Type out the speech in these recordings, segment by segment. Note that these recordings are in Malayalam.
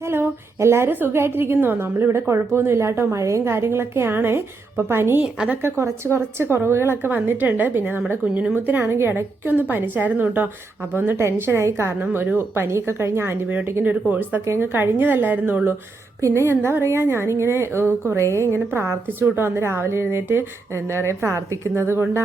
ഹലോ എല്ലാവരും സുഖമായിട്ടിരിക്കുന്നോ നമ്മളിവിടെ കുഴപ്പമൊന്നുമില്ല കേട്ടോ മഴയും കാര്യങ്ങളൊക്കെയാണ്. അപ്പോൾ പനി അതൊക്കെ കുറച്ച് കുറച്ച് കുറവുകളൊക്കെ വന്നിട്ടുണ്ട്. പിന്നെ നമ്മുടെ കുഞ്ഞുനുമുത്തിനാണെങ്കിൽ ഇടയ്ക്കൊന്ന് പനിച്ചായിരുന്നു കേട്ടോ. അപ്പോൾ ഒന്ന് ടെൻഷനായി. കാരണം ഒരു പനിയൊക്കെ കഴിഞ്ഞ് ആന്റിബയോട്ടിക്കിന്റെ ഒരു കോഴ്സൊക്കെ അങ്ങ് കഴിഞ്ഞതല്ലായിരുന്നുള്ളൂ. പിന്നെ എന്താ പറയുക ഞാനിങ്ങനെ കുറേ ഇങ്ങനെ പ്രാർത്ഥിച്ചു കേട്ടോ. അന്ന് രാവിലെ എഴുന്നേറ്റ് എന്താ പറയുക പ്രാർത്ഥിക്കുന്നത് കൊണ്ട്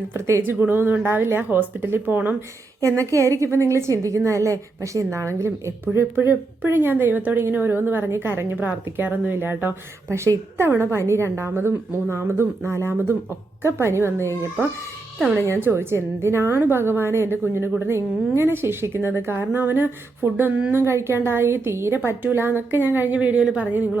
പ്രത്യേകിച്ച് ഗുണമൊന്നും ഉണ്ടാവില്ല. ഹോസ്പിറ്റലിൽ പോകണം എന്നൊക്കെ ആയിരിക്കും ഇപ്പം നിങ്ങൾ ചിന്തിക്കുന്നതല്ലേ പക്ഷേ എന്താണെങ്കിലും എപ്പോഴും എപ്പോഴും എപ്പോഴും ഞാൻ ദൈവത്തോട് ഇങ്ങനെ ഓരോന്ന് പറഞ്ഞ് കരഞ്ഞ് പ്രാർത്ഥിക്കാറൊന്നുമില്ല കേട്ടോ. പക്ഷേ ഇത്തവണ പനി രണ്ടാമതും മൂന്നാമതും നാലാമതും ഒക്കെ പനി വന്നു കഴിഞ്ഞപ്പോൾ ഇത്തവണ ഞാൻ ചോദിച്ചു എന്തിനാണ് ഭഗവാനെ എന്റെ കുഞ്ഞിനെ കൂടുന്ന എങ്ങനെ ശിക്ഷിക്കുന്നത്? കാരണം അവന് ഫുഡൊന്നും കഴിക്കാണ്ടായി തീരെ പറ്റൂല എന്നൊക്കെ ഞാൻ കഴിഞ്ഞ വീഡിയോയിൽ പറഞ്ഞ് നിങ്ങൾ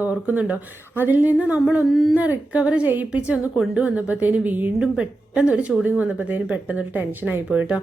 ഓർക്കുന്നുണ്ടോ? അതിൽ നിന്ന് നമ്മളൊന്ന് റിക്കവർ ചെയ്യിപ്പിച്ച് ഒന്ന് കൊണ്ടുവന്നപ്പോഴത്തേന് വീണ്ടും പെട്ടെന്ന് ഒരു ചൂടിങ് വന്നപ്പോഴത്തേനും പെട്ടെന്ന് ഒരു ടെൻഷനായി പോയിട്ടോ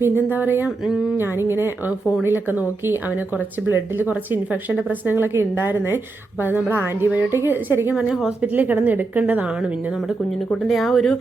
പിന്നെന്താ പറയുക ഞാനിങ്ങനെ ഫോണിലൊക്കെ നോക്കി അവന് കുറച്ച് ബ്ലഡിൽ കുറച്ച് ഇൻഫെക്ഷന്റെ പ്രശ്നങ്ങളൊക്കെ ഉണ്ടായിരുന്നേ അപ്പോൾ അത് നമ്മൾ ആന്റിബയോട്ടിക് ശരിക്കും പറഞ്ഞാൽ ഹോസ്പിറ്റലിൽ കിടന്ന് എടുക്കേണ്ടതാണ്. പിന്നെ നമ്മുടെ കുഞ്ഞിനെക്കൂട്ടിന്റെ ആ ഒരു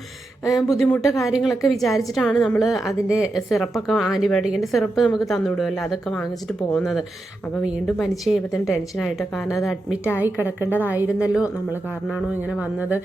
ബുദ്ധിമുട്ട് കാര്യങ്ങളൊക്കെ വിചാരിച്ചിട്ടാണ് നമ്മൾ അതിന്റെ സിറപ്പൊക്കെ ആന്റിബയോട്ടിക്കിന്റെ സിറപ്പ് നമുക്ക് തന്നുവിടുമല്ലോ അതൊക്കെ വാങ്ങിച്ചിട്ട് പോകുന്നത്. അപ്പോൾ വീണ്ടും പനിച്ച് കഴിയുമ്പോഴത്തേനും ടെൻഷനായിട്ടോ കാരണം അത് അഡ്മിറ്റായി കിടക്കേണ്ടതായിരുന്നല്ലോ. നമ്മൾ കാരണമാണോ ഇങ്ങനെ വന്നത്?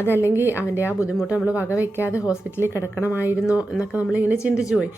അതല്ലെങ്കിൽ അവന്റെ ആ ബുദ്ധിമുട്ട് നമ്മൾ വകവയ്ക്കാതെ ഹോസ്പിറ്റലിൽ കിടക്കണമായിരുന്നോ എന്നൊക്കെ നമ്മളിങ്ങനെ ചിന്തിച്ചു പോയി.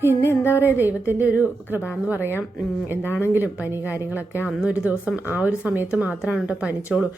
പിന്നെ എന്താ പറയുക ദൈവത്തിന്റെ ഒരു കൃപ എന്ന് പറയാം. എന്താണെങ്കിലും പനി കാര്യങ്ങളൊക്കെ അന്നൊരു ദിവസം ആ ഒരു സമയത്ത് മാത്രമാണ് കേട്ടോ പനിച്ചോളൂ.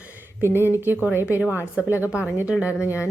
പിന്നെ എനിക്ക് കുറേ പേര് വാട്സപ്പിലൊക്കെ പറഞ്ഞിട്ടുണ്ടായിരുന്നു. ഞാൻ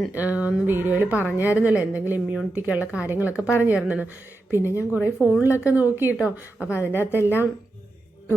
ഒന്ന് വീഡിയോയിൽ പറഞ്ഞായിരുന്നല്ലോ എന്തെങ്കിലും ഇമ്മ്യൂണിറ്റിക്കുള്ള കാര്യങ്ങളൊക്കെ പറഞ്ഞു തരണമെന്ന് പിന്നെ ഞാൻ കുറേ ഫോണിലൊക്കെ നോക്കി കേട്ടോ. അപ്പോൾ അതിന്റെ അകത്തെല്ലാം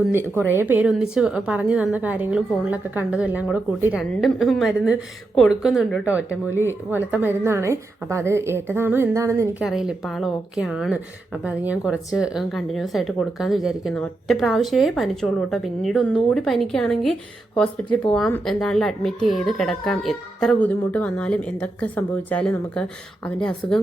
ഒന്ന് കുറേ പേര് ഒന്നിച്ച് പറഞ്ഞു തന്ന കാര്യങ്ങളും ഫോണിലൊക്കെ കണ്ടതും എല്ലാം കൂടെ കൂട്ടി രണ്ടും മരുന്ന് കൊടുക്കുന്നുണ്ട് കേട്ടോ. ഒറ്റമൂലി പോലത്തെ മരുന്നാണേ. അപ്പോൾ അത് ഏറ്റതാണോ എന്താണെന്ന് എനിക്കറിയില്ല. ഇപ്പോൾ ആൾ ഓക്കെ ആണ്. അപ്പോൾ അത് ഞാൻ കുറച്ച് കണ്ടിന്യൂസ് ആയിട്ട് കൊടുക്കാമെന്ന് വിചാരിക്കുന്നു. ഒറ്റ പ്രാവശ്യമേ പനിച്ചോളൂ കേട്ടോ. പിന്നീട് ഒന്നുകൂടി പനിക്കുകയാണെങ്കിൽ ഹോസ്പിറ്റലിൽ പോവാം എന്താണെങ്കിലും അഡ്മിറ്റ് ചെയ്ത് കിടക്കാം. എത്ര ബുദ്ധിമുട്ട് വന്നാലും എന്തൊക്കെ സംഭവിച്ചാലും നമുക്ക് അവന്റെ അസുഖം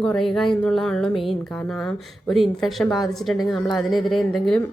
കുറയുക എന്നുള്ളതാണല്ലോ മെയിൻ കാരണം ആ ഒരു ഇൻഫെക്ഷൻ ബാധിച്ചിട്ടുണ്ടെങ്കിൽ നമ്മൾ അതിനെതിരെ എന്തെങ്കിലും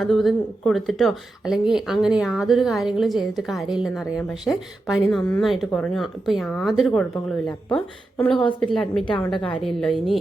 അതും ഇതും കൊടുത്തിട്ടോ അല്ലെങ്കിൽ അങ്ങനെ യാതൊരു കാര്യങ്ങളും ചെയ്തിട്ട് കാര്യമില്ലെന്നറിയാം. പക്ഷേ പനി നന്നായിട്ട് കുറഞ്ഞു. ഇപ്പോൾ യാതൊരു കുഴപ്പങ്ങളും ഇല്ല. അപ്പോൾ നമ്മൾ ഹോസ്പിറ്റലിൽ അഡ്മിറ്റ് ആവേണ്ട കാര്യമില്ലല്ലോ. ഇനി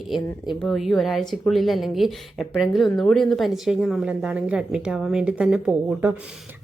ഇപ്പോൾ ഈ ഒരാഴ്ചക്കുള്ളിൽ അല്ലെങ്കിൽ എപ്പോഴെങ്കിലും ഒന്നുകൂടി ഒന്ന് പനിച്ചു കഴിഞ്ഞാൽ നമ്മൾ എന്താണെങ്കിലും അഡ്മിറ്റ് ആവാൻ വേണ്ടി തന്നെ പോകും കേട്ടോ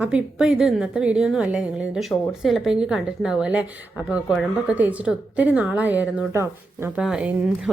അപ്പോൾ ഇപ്പോൾ ഇത് ഇന്നത്തെ വീഡിയോ ഒന്നും അല്ല. നിങ്ങൾ ഇതിന്റെ ഷോർട്ട്സ് ചിലപ്പോൾ എനിക്ക് കണ്ടിട്ടുണ്ടാവും അല്ലേ? അപ്പോൾ കുഴമ്പൊക്കെ തേച്ചിട്ട് ഒത്തിരി നാളായിരുന്നു കേട്ടോ. അപ്പോൾ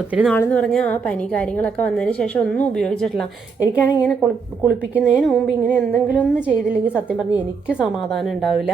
ഒത്തിരി നാളെന്ന് പറഞ്ഞാൽ ആ പനി കാര്യങ്ങളൊക്കെ വന്നതിന് ശേഷം ഒന്നും ഉപയോഗിച്ചിട്ടില്ല. എനിക്കാണെങ്കിൽ ഇങ്ങനെ കുളി കുളിപ്പിക്കുന്നതിന് മുമ്പ് ഇങ്ങനെ എന്തെങ്കിലും ഒന്ന് ചെയ്തില്ലെങ്കിൽ സത്യം പറഞ്ഞാൽ എനിക്ക് സമാധാനം ഉണ്ടാവില്ല.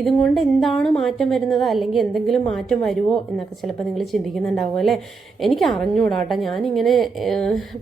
ഇതും കൊണ്ട് എന്താണ് മാറ്റം വരുന്നത്? അല്ലെങ്കിൽ എന്തെങ്കിലും മാറ്റം വരുമോ എന്നൊക്കെ ചിലപ്പോൾ നിങ്ങൾ ചിന്തിക്കുന്നുണ്ടാവും അല്ലേ? എനിക്ക് അറിഞ്ഞൂടാ ഞാനിങ്ങനെ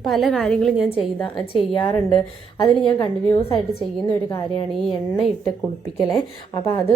പല കാര്യങ്ങളും ഞാൻ ചെയ്ത ചെയ്യാറുണ്ട്. അതിൽ ഞാൻ കണ്ടിന്യൂസ് ആയിട്ട് ചെയ്യുന്ന ഒരു കാര്യമാണ് ഈ എണ്ണ ഇട്ട് കുളിപ്പിക്കലേ. അപ്പോൾ അത്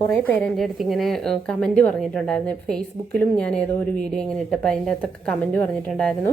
കുറേ പേരെന്റെ അടുത്ത് ഇങ്ങനെ കമന്റ് പറഞ്ഞിട്ടുണ്ടായിരുന്നു. ഫേസ്ബുക്കിലും ഞാൻ ഏതോ ഒരു വീഡിയോ ഇങ്ങനെ ഇട്ടപ്പോൾ അതിന്റെ അകത്തൊക്കെ കമന്റ് പറഞ്ഞിട്ടുണ്ടായിരുന്നു.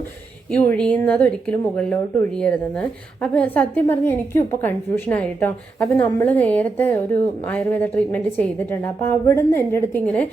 ഈ ഒഴിയുന്നത് ഒരിക്കലും മുകളിലോട്ട് ഒഴിയരുതെന്ന്. അപ്പോൾ സത്യം പറഞ്ഞാൽ എനിക്കും കൺഫ്യൂഷനായി കേട്ടോ അപ്പോൾ നമ്മൾ നേരത്തെ ഒരു ആയുർവേദ ട്രീറ്റ്മെന്റ് ചെയ്തിട്ടുണ്ട്. അപ്പോൾ അവിടെ നിന്ന് എന്റെ അടുത്ത് ഇങ്ങനെ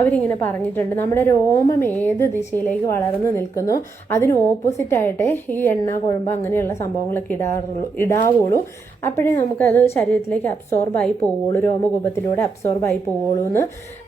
അവരിങ്ങനെ പറഞ്ഞിട്ടുണ്ട്. നമ്മുടെ രോമം ഏത് ദിശയിലേക്ക് വളർന്നു നിൽക്കുന്നു അതിന് ഓപ്പോസിറ്റായിട്ടേ ഈ എണ്ണ കുഴമ്പ് അങ്ങനെയുള്ള സംഭവങ്ങളൊക്കെ ഇടാറുള്ളൂ ഇടാവുള്ളൂ. അപ്പോഴേ നമുക്കത് ശരീരത്തിലേക്ക് അബ്സോർബായി പോവുള്ളൂ രോമകൂപത്തിലൂടെ അബ്സോർബായി പോവുള്ളൂ എന്ന്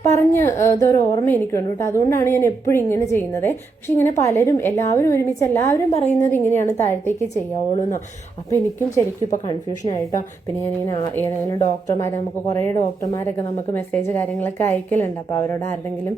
പറഞ്ഞ് ഇതൊരു ഓർമ്മ എനിക്കുണ്ട് കേട്ടോ. അതുകൊണ്ടാണ് ഞാൻ എപ്പോഴും ഇങ്ങനെ ചെയ്യുന്നത്. പക്ഷെ ഇങ്ങനെ പലരും എല്ലാവരും ഒരുമിച്ച് എല്ലാവരും പറയുന്നത് ഇങ്ങനെയാണ് താഴത്തേക്ക് ചെയ്യാവുള്ളൂ എന്ന്. അപ്പോൾ എനിക്കും ശരിക്കും ഇപ്പോൾ കൺഫ്യൂഷൻ ആയിട്ടോ. പിന്നെ ഞാൻ ഇങ്ങനെ ഏതെങ്കിലും ഡോക്ടർമാർ നമുക്ക് കുറേ ഡോക്ടർമാരൊക്കെ നമുക്ക് മെസ്സേജ് കാര്യങ്ങളൊക്കെ അയക്കലുണ്ട്. അപ്പോൾ അവരോട് ആരുടെങ്കിലും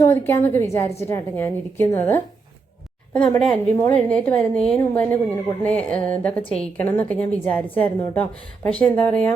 ചോദിക്കാമെന്നൊക്കെ വിചാരിച്ചിട്ടാണ് ഞാൻ ഇരിക്കുന്നത്. അപ്പോൾ നമ്മുടെ അൻവിമോൾ എഴുന്നേറ്റ് വരുന്നതിന് മുമ്പ് തന്നെ കുഞ്ഞിനെക്കുട്ടിനെ ഇതൊക്കെ ചെയ്യിക്കണം എന്നൊക്കെ ഞാൻ വിചാരിച്ചായിരുന്നു കേട്ടോ. പക്ഷേ എന്താ പറയുക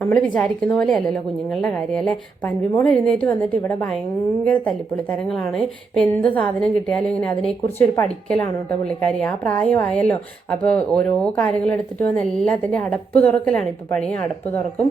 നമ്മൾ വിചാരിക്കുന്ന പോലെ അല്ലല്ലോ കുഞ്ഞുങ്ങളുടെ കാര്യം അല്ലേ? പൻവിമോൾ എഴുന്നേറ്റ് വന്നിട്ട് ഇവിടെ ഭയങ്കര തല്ലിപ്പൊളിത്തരങ്ങളാണ്. ഇപ്പം എന്ത് സാധനം കിട്ടിയാലും ഇങ്ങനെ അതിനെക്കുറിച്ച് ഒരു പഠിക്കലാണ് കേട്ടോ പുള്ളിക്കാരി. ആ പ്രായമായല്ലോ. അപ്പോൾ ഓരോ കാര്യങ്ങൾ എടുത്തിട്ട് വന്ന് എല്ലാത്തിന്റെ അടപ്പ് തുറക്കലാണ് ഇപ്പോൾ പണി. അടപ്പ് തുറക്കും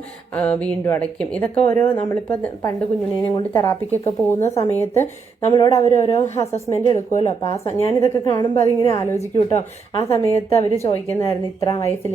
വീണ്ടും അടയ്ക്കും. ഇതൊക്കെ ഓരോ നമ്മളിപ്പോൾ പണ്ട് കുഞ്ഞുണ്ണിനെ കൊണ്ട് തെറാപ്പിക്കൊക്കെ പോകുന്ന സമയത്ത് നമ്മളോട് അവരോരോ അസസ്മെന്റ് എടുക്കുമല്ലോ. അപ്പോൾ ആ ഞാനിതൊക്കെ കാണുമ്പോൾ അതിങ്ങനെ ആലോചിക്കും കേട്ടോ. ആ സമയത്ത് അവർ ചോദിക്കുന്നതായിരുന്നു ഇത്ര വയസ്സിൽ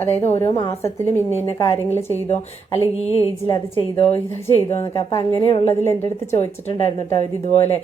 അതായത് ഓരോ മാസത്തിലും ഇന്ന ഇന്ന കാര്യങ്ങൾ ചെയ്തോ? അല്ലെങ്കിൽ ഈ ഏജിൽ അത് ചെയ്തോ? ഇത് ചെയ്തോ എന്നൊക്കെ. അപ്പം അങ്ങനെയുള്ളതിൽ എന്റെ അടുത്ത് ചോദിച്ചിട്ടുണ്ടായിരുന്നു കേട്ടോ അവർ ഇതുപോലെ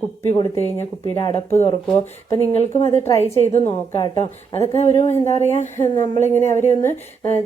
കുപ്പി കൊടുത്തു കഴിഞ്ഞാൽ കുപ്പിയുടെ അടപ്പ് തുറക്കുമോ അപ്പം നിങ്ങൾക്കും അത് ട്രൈ ചെയ്ത് നോക്കാം കേട്ടോ അതൊക്കെ ഒരു എന്താ പറയുക നമ്മളിങ്ങനെ അവരെ ഒന്ന്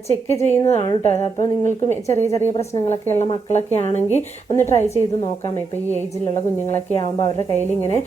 ചെക്ക് ചെയ്യുന്നതാണ് കേട്ടോ അപ്പോൾ നിങ്ങൾക്കും ചെറിയ ചെറിയ പ്രശ്നങ്ങളൊക്കെ ഉള്ള മക്കളൊക്കെ ആണെങ്കിൽ ഒന്ന് ട്രൈ ചെയ്ത് നോക്കാം. ഇപ്പോൾ ഈ ഏജിലുള്ള കുഞ്ഞുങ്ങളൊക്കെ ആകുമ്പോൾ അവരുടെ കയ്യിൽ ഇങ്ങനെ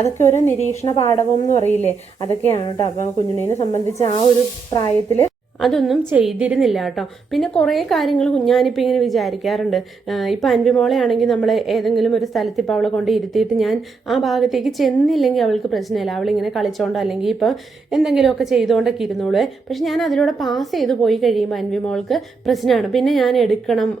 അതൊക്കെ ഒരു നിരീക്ഷണ പാഠവും എന്ന് പറയില്ലേ? അതൊക്കെയാണ് കേട്ടോ അപ്പോൾ കുഞ്ഞുണ്ണിനെ സംബന്ധിച്ച് ആ ഒരു പ്രായത്തിൽ അതൊന്നും ചെയ്തിരുന്നില്ല കേട്ടോ. പിന്നെ കുറേ കാര്യങ്ങൾ കുഞ്ഞാനിപ്പോൾ ഇങ്ങനെ വിചാരിക്കാറുണ്ട്. ഇപ്പോൾ അൻവിമോളെ ആണെങ്കിൽ നമ്മൾ ഏതെങ്കിലും ഒരു സ്ഥലത്ത് ഇപ്പോൾ അവളെ കൊണ്ട് ഇരുത്തിയിട്ട് ഞാൻ ആ ഭാഗത്തേക്ക് ചെന്നില്ലെങ്കിൽ അവൾക്ക് പ്രശ്നമില്ല. അവളിങ്ങനെ കളിച്ചോണ്ടോ അല്ലെങ്കിൽ ഇപ്പോൾ എന്തെങ്കിലുമൊക്കെ ചെയ്തുകൊണ്ടൊക്കെ ഇരുന്നോളൂ പക്ഷെ ഞാൻ അതിലൂടെ പാസ് ചെയ്ത് പോയി കഴിയുമ്പോൾ അൻവിമോൾക്ക് പ്രശ്നമാണ്. പിന്നെ ഞാൻ എടുക്കണം.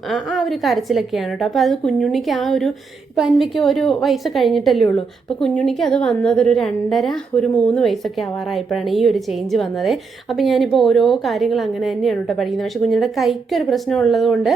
ആ- ഒരു കരച്ചിലൊക്കെയാണ് കേട്ടോ. അപ്പോൾ അത് കുഞ്ഞുണ്ണിക്ക് ആ ഒരു ഇപ്പോൾ അൻവിക്ക് ഒരു വയസ്സ് കഴിഞ്ഞിട്ടല്ലേ ഉള്ളൂ. അപ്പോൾ കുഞ്ഞുണ്ണിക്ക് അത് വന്നത് ഒരു രണ്ടര ഒരു മൂന്ന് വയസ്സൊക്കെ ആവാറായപ്പോഴാണ് ഈ ഒരു ചേഞ്ച് വന്നത്. അപ്പോൾ ഞാനിപ്പോൾ ഓരോ കാര്യങ്ങൾ അങ്ങനെ തന്നെയാണ് കേട്ടോ പഠിക്കുന്നത്. പക്ഷേ കുഞ്ഞിന്റെ കൈക്കൊരു പ്രശ്നം ഉള്ളതുകൊണ്ട്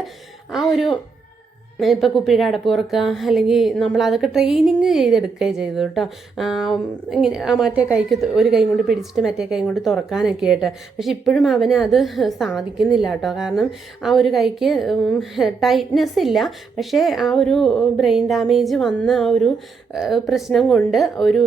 ആ ഒരു ഇപ്പോൾ കുപ്പിയുടെ അടപ്പ് തുറക്കുക അല്ലെങ്കിൽ നമ്മൾ അതൊക്കെ ട്രെയിനിങ് ചെയ്തെടുക്കുക ചെയ്തു കേട്ടോ. ഇങ്ങനെ മറ്റേ കൈക്ക് ഒരു കൈ കൊണ്ട് പിടിച്ചിട്ട് മറ്റേ കൈ കൊണ്ട് തുറക്കാനൊക്കെ ആയിട്ട്. പക്ഷെ ഇപ്പോഴും അവന് അത് സാധിക്കുന്നില്ല കേട്ടോ. കാരണം ആ ഒരു കൈക്ക് ടൈറ്റ്നെസ് ഇല്ല. പക്ഷേ ആ ഒരു ബ്രെയിൻ ഡാമേജ് വന്ന ആ ഒരു പ്രശ്നം കൊണ്ട് ഒരു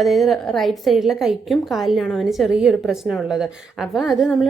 അതായത് റൈറ്റ് സൈഡിലെ കൈക്കും കാലിനാണ് അവന് ചെറിയൊരു പ്രശ്നമുള്ളത് അപ്പോൾ അത് നമ്മൾ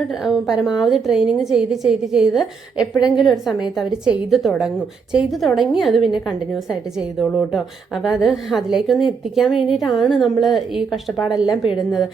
പരമാവധി ട്രെയിനിങ് ചെയ്ത് ചെയ്ത് ചെയ്ത് എപ്പോഴെങ്കിലും ഒരു സമയത്ത് അവർ ചെയ്ത് തുടങ്ങും. ചെയ്ത് തുടങ്ങി അത് പിന്നെ കണ്ടിന്യൂസ് ആയിട്ട് ചെയ്തോളൂ കേട്ടോ. അപ്പോൾ അത് അതിലേക്കൊന്ന് എത്തിക്കാൻ വേണ്ടിയിട്ടാണ് നമ്മൾ ഈ കഷ്ടപ്പാടെല്ലാം പെടുന്നത്.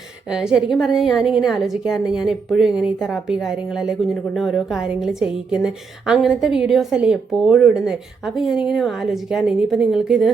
ശരിക്കും പറഞ്ഞാൽ ഞാനിങ്ങനെ ആലോചിക്കാറുണ്ട്. ഞാൻ എപ്പോഴും ഇങ്ങനെ ഈ തെറാപ്പി കാര്യങ്ങൾ അല്ലെങ്കിൽ കുഞ്ഞിനെ കൊണ്ട് ഓരോ കാര്യങ്ങൾ ചെയ്യിക്കുന്നത് അങ്ങനത്തെ വീഡിയോസ് അല്ലേ എപ്പോഴും ഇടുന്നത് അപ്പോൾ ഞാനിങ്ങനെ ആലോചിക്കാറുണ്ട്. ഇനിയിപ്പോൾ നിങ്ങൾക്കിത്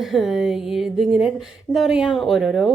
ഇത് ഇതിങ്ങനെ എന്താ പറയുക ഓരോരോ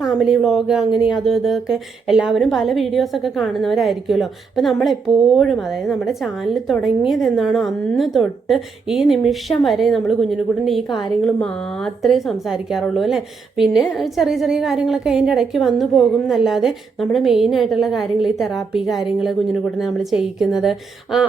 ഫാമിലി വ്ളോഗ് അങ്ങനെ അതും ഇതൊക്കെ എല്ലാവരും പല വീഡിയോസൊക്കെ കാണുന്നവരായിരിക്കുമല്ലോ. അപ്പോൾ നമ്മളെപ്പോഴും അതായത് നമ്മുടെ ചാനൽ തുടങ്ങിയതെന്നാണോ അന്ന് തൊട്ട് ഈ നിമിഷം വരെ നമ്മൾ കുഞ്ഞിനെക്കുട്ടന്റെ ഈ കാര്യങ്ങൾ മാത്രമേ സംസാരിക്കാറുള്ളൂ അല്ലേ? പിന്നെ ചെറിയ ചെറിയ കാര്യങ്ങളൊക്കെ അതിന്റെ ഇടയ്ക്ക് വന്നു പോകും എന്നല്ലാതെ നമ്മുടെ മെയിനായിട്ടുള്ള കാര്യങ്ങൾ ഈ തെറാപ്പി കാര്യങ്ങൾ കുഞ്ഞിനെക്കുട്ടനെ നമ്മൾ ചെയ്യിക്കുന്നത്.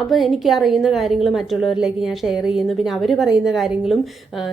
അപ്പോൾ എനിക്ക് അറിയുന്ന കാര്യങ്ങൾ മറ്റുള്ളവരിലേക്ക് ഞാൻ ഷെയർ ചെയ്യുന്നു. പിന്നെ അവർ പറയുന്ന കാര്യങ്ങളും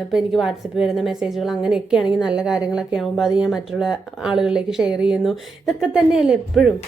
ഇപ്പോൾ എനിക്ക് വാട്സപ്പിൽ വരുന്ന മെസ്സേജുകൾ അങ്ങനെയൊക്കെ ആണെങ്കിൽ നല്ല കാര്യങ്ങളൊക്കെ ആകുമ്പോൾ അത് ഞാൻ മറ്റുള്ള ആളുകളിലേക്ക് ഷെയർ ചെയ്യുന്നു. ഇതൊക്കെ തന്നെയല്ലേ എപ്പോഴും?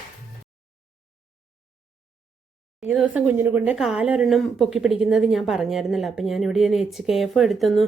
കഴിഞ്ഞ ദിവസം കുഞ്ഞിനെ കൊണ്ട് കാലൊരെണ്ണം പൊക്കി പിടിക്കുന്നത് ഞാൻ പറഞ്ഞായിരുന്നല്ലോ. അപ്പം ഞാൻ ഒന്ന് എച്ച് കെ എഫ് എടുത്തൊന്ന്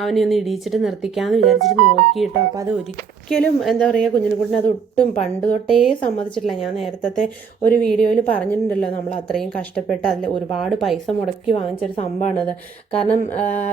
അവനെ ഒന്ന് ഇടിയിച്ചിട്ട് നിർത്തിക്കാമെന്ന് വിചാരിച്ചിട്ട് നോക്കിയിട്ടോ. അപ്പോൾ അത് ഒരിക്കലും എന്താ പറയുക കുഞ്ഞിനെ കൊണ്ട് അത് ഒട്ടും പണ്ട് തൊട്ടേ സമ്മതിച്ചിട്ടില്ല. ഞാൻ നേരത്തെ ഒരു വീഡിയോയിൽ പറഞ്ഞിട്ടുണ്ടല്ലോ നമ്മൾ അത്രയും കഷ്ടപ്പെട്ട് അതിൽ ഒരുപാട് പൈസ മുടക്കി വാങ്ങിച്ചൊരു സംഭവമാണത് കാരണം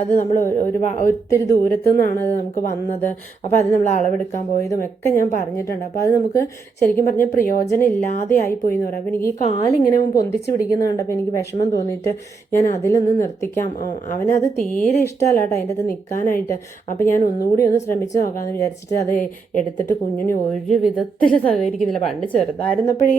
അത് നമ്മൾ ഒരു ഒത്തിരി ദൂരത്തു നിന്നാണ് അത് നമുക്ക് വന്നത്. അപ്പോൾ അത് നമ്മൾ അളവെടുക്കാൻ പോയതും ഒക്കെ ഞാൻ പറഞ്ഞിട്ടുണ്ട്. അപ്പോൾ അത് നമുക്ക് ശരിക്കും പറഞ്ഞാൽ പ്രയോജനം ഇല്ലാതെ ആയി പോയി എന്ന് പറയാം. അപ്പോൾ എനിക്ക് ഈ കാലിങ്ങനെ പൊന്തിച്ച് പിടിക്കുന്നതുകൊണ്ട് കണ്ടപ്പോൾ എനിക്ക് വിഷമം തോന്നിയിട്ട് ഞാൻ അതിലൊന്ന് നിർത്തിക്കാം. അവനത് തീരെ ഇഷ്ടമല്ല കേട്ടോ അതിന്റെ അത് നിൽക്കാനായിട്ട്. അപ്പോൾ ഞാൻ ഒന്നുകൂടി ഒന്ന് ശ്രമിച്ചു നോക്കാമെന്ന് വിചാരിച്ചിട്ട് അത് എടുത്തിട്ട് കുഞ്ഞിനെ ഒരു വിധത്തിൽ സഹകരിക്കുന്നില്ല. പണ്ട് ചെറുതായിരുന്നപ്പോഴേ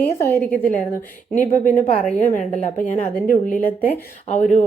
സഹകരിക്കത്തില്ലായിരുന്നു. ഇനിയിപ്പോൾ പിന്നെ പറയുകയും വേണ്ടല്ലോ. അപ്പോൾ ഞാൻ അതിന്റെ ഉള്ളിലത്തെ ആ ഒരു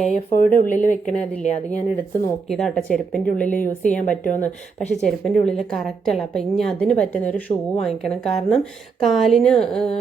എ എഫ് ഒയുടെ ഉള്ളിൽ വെക്കണതില്ലേ അത് ഞാൻ എടുത്ത് നോക്കിയതാട്ടോ. ചെരുപ്പിന്റെ ഉള്ളിൽ യൂസ് ചെയ്യാൻ പറ്റുമെന്ന് പക്ഷേ ചെരുപ്പിന്റെ ഉള്ളിൽ കറക്റ്റ് അല്ല. അപ്പോൾ ഇനി അതിന് പറ്റുന്ന ഒരു ഷൂ വാങ്ങിക്കണം. കാരണം കാലിന്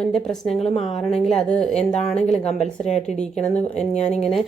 എന്റെ പ്രശ്നങ്ങൾ മാറണമെങ്കിൽ അത് എന്താണെങ്കിലും കമ്പൽസറി ആയിട്ട് ഇടിക്കണം എന്ന് ഞാനിങ്ങനെ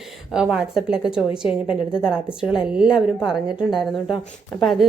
വാട്സപ്പിലൊക്കെ ചോദിച്ചു കഴിഞ്ഞപ്പോൾ എന്റെ അടുത്ത് തെറാപ്പിസ്റ്റുകൾ എല്ലാവരും പറഞ്ഞിട്ടുണ്ടായിരുന്നു കേട്ടോ. അപ്പോൾ അത്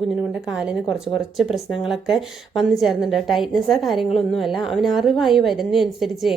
കുഞ്ഞിനെ കൊണ്ട് കാലിന് കുറച്ച് കുറച്ച് പ്രശ്നങ്ങളൊക്കെ വന്നു ചേർന്നുണ്ട് ടൈറ്റ്നെസ്സോ കാര്യങ്ങളൊന്നുമല്ല. അവൻ അറിവായി വരുന്നതനുസരിച്ച്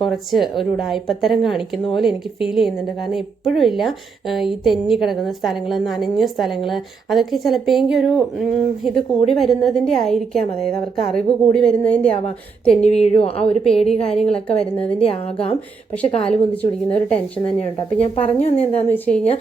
കുറച്ച് ഒരു ഉടായ്പത്തരം കാണിക്കുന്ന പോലെ എനിക്ക് ഫീൽ ചെയ്യുന്നുണ്ട്. കാരണം എപ്പോഴും ഇല്ല ഈ തെന്നി കിടക്കുന്ന സ്ഥലങ്ങൾ നനഞ്ഞ സ്ഥലങ്ങൾ. അതൊക്കെ ചിലപ്പോഴെങ്കിൽ ഒരു ഇത് കൂടി വരുന്നതിന്റെ ആയിരിക്കാം. അതായത് അവർക്ക് അറിവ് കൂടി വരുന്നതിന്റെ ആവാം. തെന്നി വീഴുമോ ആ ഒരു പേടി കാര്യങ്ങളൊക്കെ വരുന്നതിന്റെ ആകാം. പക്ഷെ കാൽ കുന്തിച്ച് പിടിക്കുന്ന ഒരു ടെൻഷൻ തന്നെയുണ്ട്. അപ്പം ഞാൻ പറഞ്ഞു വന്നത് എന്താണെന്ന് വെച്ച് കഴിഞ്ഞാൽ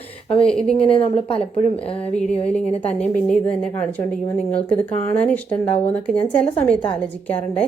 ഇതിങ്ങനെ നമ്മൾ പലപ്പോഴും വീഡിയോയിൽ ഇങ്ങനെ തന്നെയും പിന്നെ ഇത് തന്നെ കാണിച്ചുകൊണ്ടിരിക്കുമ്പോൾ നിങ്ങൾക്കിത് കാണാൻ ഇഷ്ടമുണ്ടാവുമോ എന്നൊക്കെ ഞാൻ ചില സമയത്ത് ആലോചിക്കാറുണ്ട്.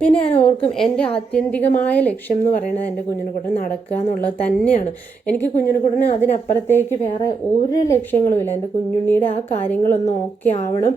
പിന്നെ ഞാൻ ഓർക്കും എന്റെ ആത്യന്തികമായ ലക്ഷ്യം എന്ന് പറയുന്നത് എന്റെ കുഞ്ഞിനെക്കുട്ടൻ നടക്കുക എന്നുള്ളത് തന്നെയാണ്. എനിക്ക് കുഞ്ഞിനെക്കുട്ടന് അതിനപ്പുറത്തേക്ക് വേറെ ഒരു ലക്ഷ്യങ്ങളുമില്ല എന്റെ കുഞ്ഞുണ്ണിയുടെ ആ കാര്യങ്ങളൊന്നും ഓക്കെ ആവണം.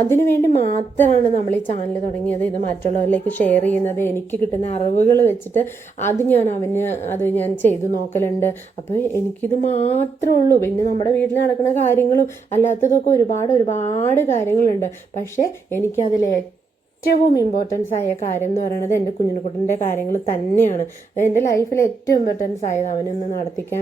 അതിനുവേണ്ടി മാത്രമാണ് നമ്മൾ ഈ ചാനൽ തുടങ്ങിയത്. ഇത് മറ്റുള്ളവരിലേക്ക് ഷെയർ ചെയ്യുന്നത്. എനിക്ക് കിട്ടുന്ന അറിവുകൾ വെച്ചിട്ട് അത് ഞാൻ അവന് അത് ഞാൻ ചെയ്തു നോക്കലുണ്ട്. അപ്പോൾ എനിക്കിത് മാത്രമേ ഉള്ളൂ. പിന്നെ നമ്മുടെ വീട്ടിൽ നടക്കുന്ന കാര്യങ്ങളും അല്ലാത്തതൊക്കെ ഒരുപാട് ഒരുപാട് കാര്യങ്ങളുണ്ട്. പക്ഷേ എനിക്കതിൽ ഏറ്റവും ഇമ്പോർട്ടൻസ് ആയ കാര്യം എന്ന് പറയുന്നത് എന്റെ കുഞ്ഞിനുകുട്ടന്റെ കാര്യങ്ങൾ തന്നെയാണ്. എന്റെ ലൈഫിൽ ഏറ്റവും ഇമ്പോർട്ടൻസ് ആയത് അവനൊന്ന് നടത്തിക്കാൻ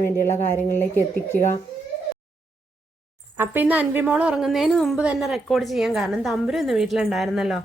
വേണ്ടിയുള്ള കാര്യങ്ങളിലേക്ക് എത്തിക്കുക. അപ്പം ഇന്ന് അൻവിമോൾ ഉറങ്ങുന്നതിന് മുമ്പ് തന്നെ റെക്കോർഡ് ചെയ്യാൻ കാരണം തമ്പുരു ഇന്ന് വീട്ടിലുണ്ടായിരുന്നല്ലോ.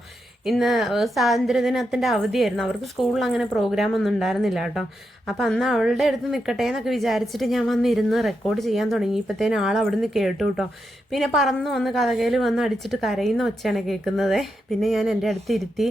ഇന്ന് സ്വാതന്ത്ര്യദിനത്തിന്റെ അവധിയായിരുന്നു. അവർക്ക് സ്കൂളിൽ അങ്ങനെ പ്രോഗ്രാം ഒന്നും ഉണ്ടായിരുന്നില്ല കേട്ടോ. അപ്പം അന്ന് അവളുടെ അടുത്ത് നിൽക്കട്ടെ എന്നൊക്കെ വിചാരിച്ചിട്ട് ഞാൻ വന്നിരുന്ന് റെക്കോർഡ് ചെയ്യാൻ തുടങ്ങി. ഇപ്പോഴത്തേനും ആൾ അവിടെ നിന്ന് കേട്ടു കേട്ടോ പിന്നെ പറന്ന് വന്ന് കഥകയിൽ വന്ന് അടിച്ചിട്ട് കരയുന്ന ഒച്ചയാണ് കേൾക്കുന്നത്. പിന്നെ ഞാൻ എന്റെ അടുത്ത് ഇരുത്തി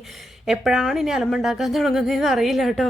എപ്പോഴാണ് ഇനി അലമ്പുണ്ടാക്കാൻ തുടങ്ങുന്നതെന്ന് അറിയില്ല കേട്ടോ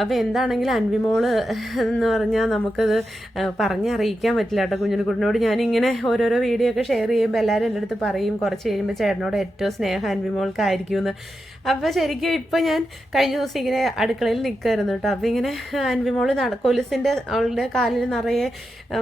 അപ്പോൾ എന്താണെങ്കിലും അൻവിമോൾ എന്ന് പറഞ്ഞാൽ നമുക്കത് പറഞ്ഞറിയിക്കാൻ പറ്റില്ല കേട്ടോ കുഞ്ഞിനെക്കുട്ടിനോട് ഞാനിങ്ങനെ ഓരോരോ വീഡിയോ ഒക്കെ ഷെയർ ചെയ്യുമ്പോൾ എല്ലാവരും എന്റെ അടുത്ത് പറയും. കുറച്ച് കഴിയുമ്പോൾ ചേട്ടനോട് ഏറ്റവും സ്നേഹം അൻവിമോൾക്കായിരിക്കും എന്ന് അപ്പോൾ ശരിക്കും ഇപ്പം ഞാൻ കഴിഞ്ഞ ദിവസം ഇങ്ങനെ അടുക്കളയിൽ നിൽക്കുമായിരുന്നു കേട്ടോ. അപ്പോൾ ഇങ്ങനെ അൻവിമോൾ നട കൊലുസിന്റെ അവളുടെ കാലിൽ നിറയെ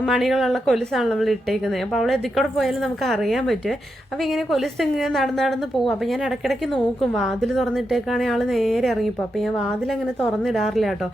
മണികളുള്ള കൊലുസാണ് നമ്മൾ ഇട്ടേക്കുന്നത് അപ്പോൾ അവൾ എതിക്കൂടെ പോയാലും നമുക്ക് അറിയാൻ പറ്റുമേ അപ്പോൾ ഇങ്ങനെ കൊലുസ് ഇങ്ങനെ നടന്ന് നടന്ന് പോകും അപ്പോൾ ഞാൻ ഇടയ്ക്കിടയ്ക്ക് നോക്കും. വാതിൽ തുറന്നിട്ടേക്കാണെങ്കിൽ ആൾ നേരെ ഇറങ്ങിപ്പോ. അപ്പോൾ ഞാൻ വാതിൽ അങ്ങനെ തുറന്നിടാറില്ല കേട്ടോ.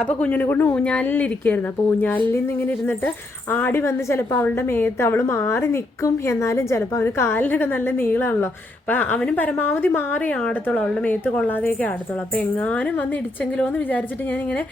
അപ്പോൾ കുഞ്ഞിനെ കൊണ്ട് ഊഞ്ഞാലിലിരിക്കുകയായിരുന്നു അപ്പോൾ ഊഞ്ഞാലിൽ നിന്ന് ഇങ്ങനെ ഇരുന്നിട്ട് ആടി വന്ന് ചിലപ്പോൾ അവളുടെ മേത്ത് അവൾ മാറി നിൽക്കും എന്നാലും ചിലപ്പോൾ അവന് കാലിനൊക്കെ നല്ല നീളമാണല്ലോ അപ്പോൾ അവനും പരമാവധി മാറി ആടത്തുള്ളൂ. അവളുടെ മേത്ത് കൊള്ളാതെയൊക്കെ ആടത്തുള്ളൂ. അപ്പോൾ എങ്ങാനും വന്ന് ഇടിച്ചെങ്കിലോ എന്ന് വിചാരിച്ചിട്ട് ഞാനിങ്ങനെ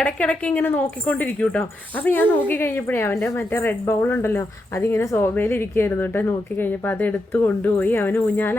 ഇടയ്ക്കിടയ്ക്ക് ഇങ്ങനെ നോക്കിക്കൊണ്ടിരിക്കും കേട്ടോ. അപ്പോൾ ഞാൻ നോക്കി കഴിഞ്ഞപ്പോഴേ അവന്റെ മറ്റേ റെഡ് ബൗൾ ഉണ്ടല്ലോ അതിങ്ങനെ സോഫയിലിരിക്കുകയായിരുന്നു കേട്ടോ. നോക്കി കഴിഞ്ഞപ്പോൾ അത് എടുത്ത് കൊണ്ടുപോയി. അവന് ഊഞ്ഞാൽ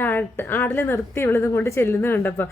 ആടിൽ നിർത്തി ഇവളിതും കൊണ്ട് ചെല്ലുന്നത് കണ്ടപ്പോൾ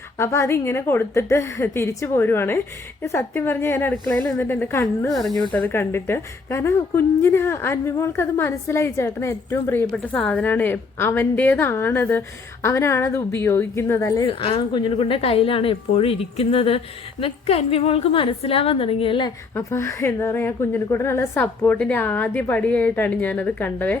അപ്പോൾ അതിങ്ങനെ കൊടുത്തിട്ട് തിരിച്ചു പോരുവാണേ. സത്യം പറഞ്ഞ് ഞാൻ അടുക്കളയിൽ നിന്നിട്ട് എന്റെ കണ്ണ് പറഞ്ഞു വിട്ടത് കണ്ടിട്ട്. കാരണം കുഞ്ഞിന് അൻവിമോൾക്ക് അത് മനസ്സിലായി. ചേട്ടന് ഏറ്റവും പ്രിയപ്പെട്ട സാധനമാണ് അവന്റേതാണത്. അവനാണത് ഉപയോഗിക്കുന്നത്. അല്ലെ ആ കുഞ്ഞിനെ കയ്യിലാണ് എപ്പോഴും ഇരിക്കുന്നത്. എന്നൊക്കെ അൻവിമോൾക്ക് മനസ്സിലാവാൻ തുടങ്ങി അല്ലേ? അപ്പോൾ എന്താ പറയുക നല്ല സപ്പോർട്ടിന്റെ ആദ്യ പടിയായിട്ടാണ് ഞാനത് കണ്ടത്.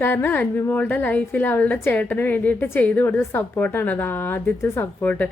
കാരണം അൻവിമോളുടെ ലൈഫിൽ അവളുടെ ചേട്ടന് വേണ്ടിയിട്ട് ചെയ്തു കൊടുത്ത സപ്പോർട്ടാണ്. അത് ആദ്യത്തെ സപ്പോർട്ട്.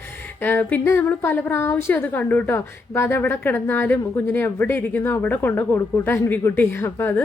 പിന്നെ നമ്മൾ പല പ്രാവശ്യം അത് കണ്ടു കേട്ടോ. ഇപ്പം അതെവിടെ കിടന്നാലും കുഞ്ഞിനെ എവിടെ ഇരിക്കുന്നോ അവിടെ കൊണ്ട് കൊടുക്കൂട്ടോ അൻവിക്കുട്ടി. അപ്പം അത്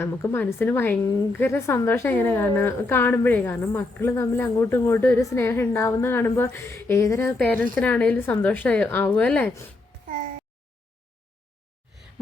നമുക്ക് മനസ്സിന് ഭയങ്കര സന്തോഷം ഇങ്ങനെ കാരണം കാണുമ്പോഴേ. കാരണം മക്കൾ തമ്മിൽ അങ്ങോട്ടും ഇങ്ങോട്ടും ഒരു സ്നേഹം ഉണ്ടാവുന്ന കാണുമ്പോൾ ഏതൊരു പേരൻസിനാണേലും സന്തോഷം ആവുമല്ലേ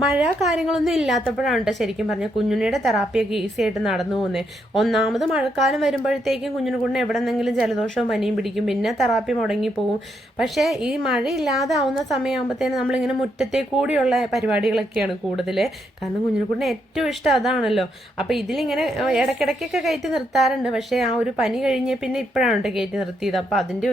മഴ കാര്യങ്ങളൊന്നും ഇല്ലാത്തപ്പോഴാണ് കേട്ടോ ശരിക്കും പറഞ്ഞാൽ കുഞ്ഞുണ്ണിയുടെ തെറാപ്പിയൊക്കെ ഈസി ആയിട്ട് നടന്നു പോകുന്നത് ഒന്നാമത് മഴക്കാലം വരുമ്പോഴത്തേക്കും കുഞ്ഞിന് കുഞ്ഞിന് എവിടെന്നെങ്കിലും ജലദോഷവും പനിയും പിടിക്കും. പിന്നെ തെറാപ്പി മുടങ്ങി പോകും പക്ഷേ ഈ മഴ ഇല്ലാതെ ആവുന്ന സമയമാകുമ്പോഴത്തേനും നമ്മളിങ്ങനെ മുറ്റത്തെ കൂടിയുള്ള പരിപാടികളൊക്കെയാണ് കൂടുതൽ കാരണം കുഞ്ഞിന് കുഞ്ഞിന് ഏറ്റവും ഇഷ്ടം അതാണല്ലോ. അപ്പോൾ ഇതിലിങ്ങനെ ഇടയ്ക്കിടയ്ക്കൊക്കെ കയറ്റി നിർത്താറുണ്ട്. പക്ഷേ ആ ഒരു പനി കഴിഞ്ഞ് പിന്നെ ഇപ്പോഴാണ് കേട്ടോ കയറ്റി നിർത്തിയത്. അപ്പോൾ അതിന്റെ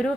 ഒരു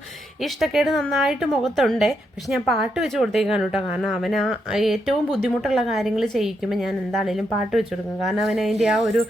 ഇഷ്ടക്കേട് നന്നായിട്ട് മുഖത്തുണ്ട്. പക്ഷെ ഞാൻ പാട്ട് വെച്ച് കൊടുത്തേക്കാണ് കേട്ടോ കാരണം അവൻ ആ ഏറ്റവും ബുദ്ധിമുട്ടുള്ള കാര്യങ്ങൾ ചെയ്യിക്കുമ്പോൾ ഞാൻ എന്താണേലും പാട്ട് വെച്ച് കൊടുക്കും. കാരണം അവൻ അതിന്റെ ആ ഒരു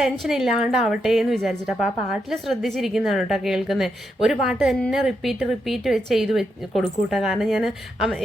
ടെൻഷൻ ഇല്ലാണ്ടാവട്ടെ എന്ന് വിചാരിച്ചിട്ട്. അപ്പോൾ ആ പാട്ടിൽ ശ്രദ്ധിച്ചിരിക്കുന്നതാണ് കേട്ടോ കേൾക്കുന്നത് ഒരു പാട്ട് തന്നെ റിപ്പീറ്റ് റിപ്പീറ്റ് ചെയ്ത് വെച്ച് കൊടുക്കൂട്ടോ. കേട്ടോ കാരണം ഞാൻ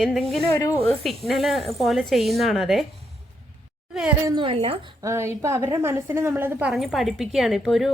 എന്തെങ്കിലും ഒരു സിഗ്നൽ പോലെ ചെയ്യുന്നതാണ് അതെ വേറെ ഒന്നുമല്ല ഇപ്പൊ അവരുടെ മനസ്സിനെ നമ്മളത് പറഞ്ഞ് പഠിപ്പിക്കുകയാണ്. ഇപ്പൊ ഒരു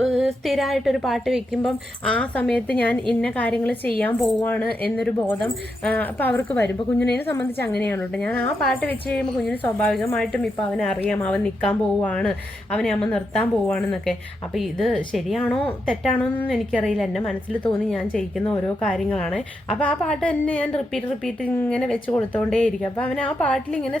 സ്ഥിരമായിട്ടൊരു പാട്ട് വെക്കുമ്പം ആ സമയത്ത് ഞാൻ ഇന്ന കാര്യങ്ങൾ ചെയ്യാൻ പോവാണ് എന്നൊരു ബോധം അപ്പോൾ അപ്പൊ അവർക്ക് വരും. ഇപ്പൊ കുഞ്ഞിനെ സംബന്ധിച്ച് അങ്ങനെയാണ് കേട്ടോ. ഞാൻ ആ പാട്ട് വെച്ച് കഴിയുമ്പോൾ കുഞ്ഞിന് സ്വാഭാവികമായിട്ടും ഇപ്പൊ അവനെ അറിയാം. അവൻ നിൽക്കാൻ പോവാണ്. അവനെ അമ്മ നിർത്താൻ പോവാണെന്നൊക്കെ. അപ്പോൾ ഇത് ശരിയാണോ തെറ്റാണോ എന്നൊന്നും എനിക്കറിയില്ല. എന്റെ മനസ്സിൽ തോന്നി ഞാൻ ചെയ്യിക്കുന്ന ഓരോ കാര്യങ്ങളാണ്. അപ്പോൾ ആ പാട്ട് തന്നെ ഞാൻ റിപ്പീറ്റ് റിപ്പീറ്റ് ഇങ്ങനെ വെച്ച് കൊടുത്തോണ്ടേയിരിക്കും. അപ്പൊ അവൻ ആ പാട്ടിൽ ഇങ്ങനെ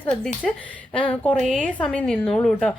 ശ്രദ്ധിച്ച് കുറേ സമയം നിന്നോളൂ കേട്ടോ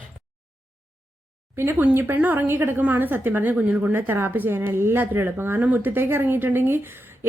പിന്നെ കുഞ്ഞിപ്പെണ്ണ് ഉറങ്ങിക്കിടക്കുമാണ് സത്യം പറഞ്ഞ കുഞ്ഞിനെ കൊണ്ട് തെറാപ്പി ചെയ്യാൻ എല്ലാത്തിനും എളുപ്പം. കാരണം മുറ്റത്തേക്ക് ഇറങ്ങിയിട്ടുണ്ടെങ്കിൽ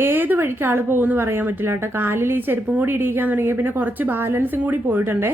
ഏത് വഴിക്ക് ആൾ പോകുമെന്ന് പറയാൻ പറ്റില്ല കേട്ടോ കാലിൽ ഈ ചെരുപ്പും കൂടി ഇടിയിക്കാൻ തുടങ്ങിയ പിന്നെ കുറച്ച് ബാലൻസും കൂടി പോയിട്ടുണ്ട്.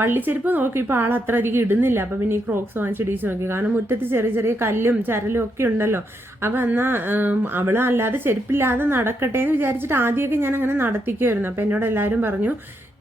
വള്ളിച്ചെരുപ്പ് നോക്കി ഇപ്പോൾ ആൾ അത്ര അധികം ഇടുന്നില്ല. അപ്പം പിന്നെ ഈ ക്രോക്സ് വാങ്ങിച്ച് ഇടിച്ച് നോക്കി. കാരണം മുറ്റത്ത് ചെറിയ ചെറിയ കല്ലും ചരലും ഒക്കെ ഉണ്ടല്ലോ. അപ്പം എന്നാൽ അവൾ അല്ലാതെ ചെരുപ്പില്ലാതെ നടക്കട്ടെ എന്ന് വിചാരിച്ചിട്ട് ആദ്യമൊക്കെ ഞാൻ അങ്ങനെ നടത്തിക്കുമായിരുന്നു അപ്പം എന്നോട് എല്ലാവരും പറഞ്ഞു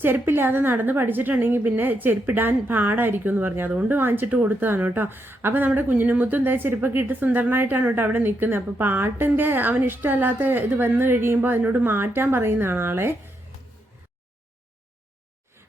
ചെരുപ്പില്ലാതെ നടന്ന് പഠിച്ചിട്ടുണ്ടെങ്കിൽ പിന്നെ ചെരുപ്പിടാൻ പാടായിരിക്കും എന്ന് പറഞ്ഞു. അതുകൊണ്ട് വാങ്ങിച്ചിട്ട് കൊടുത്തതാണ് കേട്ടോ. അപ്പോൾ നമ്മുടെ കുഞ്ഞിനുമുത്തും എന്താ ചെരുപ്പൊക്കെ ഇട്ട് സുന്ദരനായിട്ടാണ് കേട്ടോ അവിടെ നിൽക്കുന്നത്. അപ്പോൾ പാട്ടിന്റെ അവന് ഇഷ്ടമല്ലാത്ത ഇത് വന്നു കഴിയുമ്പോൾ അതിനോട് മാറ്റാൻ പറയുന്നതാണ് ആളെ.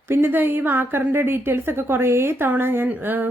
പിന്നെ ഇത് ഈ വാക്കറിന്റെ ഡീറ്റെയിൽസ് ഒക്കെ കുറേ തവണ ഞാൻ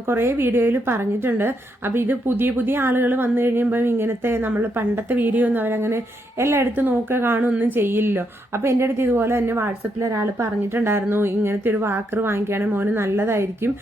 കുറേ വീഡിയോയിൽ പറഞ്ഞിട്ടുണ്ട്. അപ്പോൾ ഇത് പുതിയ പുതിയ ആളുകൾ വന്നു കഴിയുമ്പോൾ ഇങ്ങനത്തെ നമ്മൾ പണ്ടത്തെ വീഡിയോ ഒന്നും അവരങ്ങനെ എല്ലായിടത്തും നോക്കുക കാണുമൊന്നും ചെയ്യില്ലല്ലോ. അപ്പോൾ എന്റെ അടുത്ത് ഇതുപോലെ തന്നെ വാട്സപ്പിൽ ഒരാൾ പറഞ്ഞിട്ടുണ്ടായിരുന്നു ഇങ്ങനത്തെ ഒരു വാക്കർ വാങ്ങിക്കുകയാണെങ്കിൽ മോന് നല്ലതായിരിക്കും.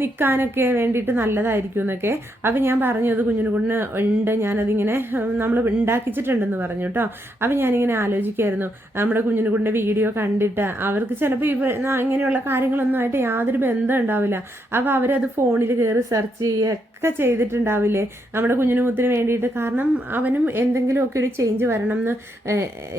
നിൽക്കാനൊക്കെ വേണ്ടിയിട്ട് നല്ലതായിരിക്കും എന്നൊക്കെ അപ്പം ഞാൻ പറഞ്ഞു അത് കുഞ്ഞിന് കൊണ്ട് ഉണ്ട് ഞാനതിങ്ങനെ നമ്മൾ ഉണ്ടാക്കിച്ചിട്ടുണ്ടെന്ന് പറഞ്ഞു കേട്ടോ അപ്പം ഞാനിങ്ങനെ ആലോചിക്കായിരുന്നു. നമ്മുടെ കുഞ്ഞിന് കുഞ്ഞിന്റെ വീഡിയോ കണ്ടിട്ട് അവർക്ക് ചിലപ്പോൾ ഇവ ഇങ്ങനെയുള്ള കാര്യങ്ങളൊന്നും ആയിട്ട് യാതൊരു ബന്ധം ഉണ്ടാവില്ല. അപ്പോൾ അവരത് ഫോണിൽ കയറി സെർച്ച് ചെയ്യുകയൊക്കെ ചെയ്തിട്ടുണ്ടാവില്ലേ? നമ്മുടെ കുഞ്ഞിനുമുത്തിന് വേണ്ടിയിട്ട്. കാരണം അവനും എന്തെങ്കിലുമൊക്കെ ഒരു ചേഞ്ച് വരണം എന്ന്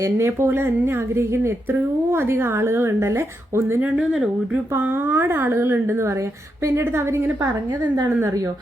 എന്നെ പോലെ തന്നെ ആഗ്രഹിക്കുന്ന എത്രയോ അധികം ആളുകളുണ്ടല്ലേ? ഒന്നും രണ്ടും ഒന്നല്ല ഒരുപാട് ആളുകളുണ്ടെന്ന് പറയാം. അപ്പം എന്റെ അടുത്ത് അവരിങ്ങനെ പറഞ്ഞത് എന്താണെന്നറിയോ?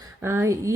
ഈ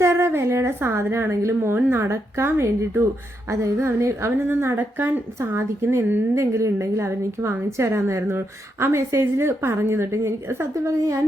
എത്ര വിലയുടെ സാധനമാണെങ്കിലും മോൻ നടക്കാൻ വേണ്ടിയിട്ട് അതായത് അവനെ അവനൊന്ന് നടക്കാൻ സാധിക്കുന്ന എന്തെങ്കിലും ഉണ്ടെങ്കിൽ അവനെനിക്ക് വാങ്ങിച്ചു തരാമെന്നായിരുന്നു ആ മെസ്സേജിൽ പറഞ്ഞു തൊട്ട് എനിക്ക് സത്യം പറഞ്ഞാൽ ഞാൻ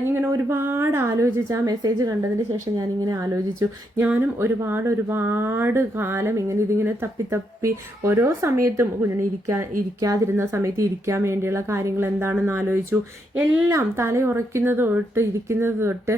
ഇങ്ങനെ ഒരുപാട് ആലോചിച്ചു ആ മെസ്സേജ് കണ്ടതിന് ശേഷം ഞാനിങ്ങനെ ആലോചിച്ചു. ഞാനും ഒരുപാട് ഒരുപാട് കാലം ഇങ്ങനെ ഇതിങ്ങനെ തപ്പി തപ്പി ഓരോ സമയത്തും കുഞ്ഞിനെ ഇരിക്കാൻ ഇരിക്കാതിരുന്ന സമയത്ത് ഇരിക്കാൻ വേണ്ടിയുള്ള കാര്യങ്ങൾ എന്താണെന്ന് ആലോചിച്ചു. എല്ലാം തലയുറയ്ക്കുന്നത് തൊട്ട് ഇരിക്കുന്നത് തൊട്ട്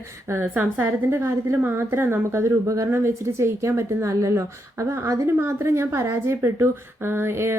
സംസാരത്തിന്റെ കാര്യത്തിൽ മാത്രം നമുക്കതൊരു ഉപകരണം വെച്ചിട്ട് ചെയ്യിക്കാൻ പറ്റുന്നതല്ലല്ലോ. അപ്പം അതിന് മാത്രം ഞാൻ പരാജയപ്പെട്ടു.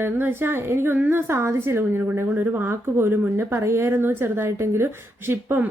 എന്ന് വെച്ചാൽ എനിക്കൊന്നും സാധിച്ചില്ല കുഞ്ഞിനെ കൊണ്ട്. ഒരു വാക്ക് പോലും മുന്നേ പറയായിരുന്നു ചെറുതായിട്ടെങ്കിലും. പക്ഷെ ഇപ്പം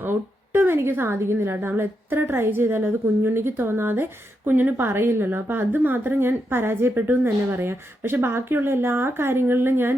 ഒട്ടും എനിക്ക് സാധിക്കുന്നില്ല കേട്ടോ. നമ്മൾ എത്ര ട്രൈ ചെയ്താലും അത് കുഞ്ഞുണ്ണിക്ക് തോന്നാതെ കുഞ്ഞുണ്ണി പറയില്ലല്ലോ. അപ്പോൾ അത് മാത്രം ഞാൻ പരാജയപ്പെട്ടു എന്ന് തന്നെ പറയാം. പക്ഷെ ബാക്കിയുള്ള എല്ലാ കാര്യങ്ങളിലും ഞാൻ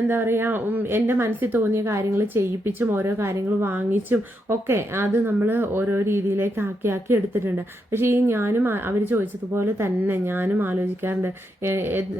എന്താ പറയുക എന്റെ മനസ്സിൽ തോന്നിയ കാര്യങ്ങൾ ചെയ്യിപ്പിച്ചും ഓരോ കാര്യങ്ങൾ വാങ്ങിച്ചും ഒക്കെ അത് നമ്മൾ ഓരോ രീതിയിലേക്ക് ആക്കി ആക്കി എടുത്തിട്ടുണ്ട്. പക്ഷേ ഈ ഞാനും അവർ ചോദിച്ചതുപോലെ തന്നെ ഞാനും ആലോചിക്കാറുണ്ട്.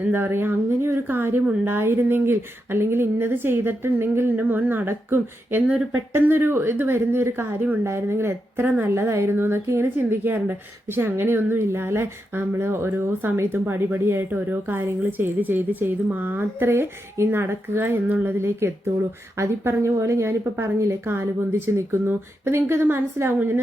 എന്താ പറയുക അങ്ങനെ ഒരു കാര്യം ഉണ്ടായിരുന്നെങ്കിൽ അല്ലെങ്കിൽ ഇന്നത് ചെയ്തിട്ടുണ്ടെങ്കിൽ എന്റെ മോൻ നടക്കും എന്നൊരു പെട്ടെന്നൊരു ഇത് വരുന്ന ഒരു കാര്യം ഉണ്ടായിരുന്നെങ്കിൽ എത്ര നല്ലതായിരുന്നു എന്നൊക്കെ ഇങ്ങനെ ചിന്തിക്കാറുണ്ട്. പക്ഷെ അങ്ങനെയൊന്നും അല്ലേ? നമ്മൾ ഓരോ സമയത്തും പടിപടിയായിട്ട് ഓരോ കാര്യങ്ങൾ ചെയ്ത് ചെയ്ത് ചെയ്ത് മാത്രമേ ഈ നടക്കുക എന്നുള്ളതിലേക്ക് എത്തുള്ളൂ. അതിൽ പറഞ്ഞ പോലെ ഞാനിപ്പോൾ പറഞ്ഞില്ലേ കാൽ പൊന്തിച്ച് നിൽക്കുന്നു. ഇപ്പം നിങ്ങൾക്കത് മനസ്സിലാവും. ഞാൻ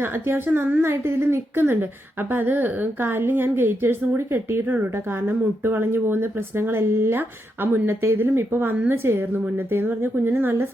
അത്യാവശ്യം നന്നായിട്ട് ഇതിൽ നിൽക്കുന്നുണ്ട്. അപ്പം അത് കാലിൽ ഞാൻ ഗേറ്റേഴ്സും കൂടി കെട്ടിയിട്ടുണ്ട് കേട്ടോ. കാരണം മുട്ട് വളഞ്ഞു പോകുന്ന പ്രശ്നങ്ങളെല്ലാം ആ മുന്നത്തേതിലും ഇപ്പോൾ വന്ന് ചേർന്നു. മുന്നത്തേന്ന് പറഞ്ഞാൽ കുഞ്ഞിന് നല്ല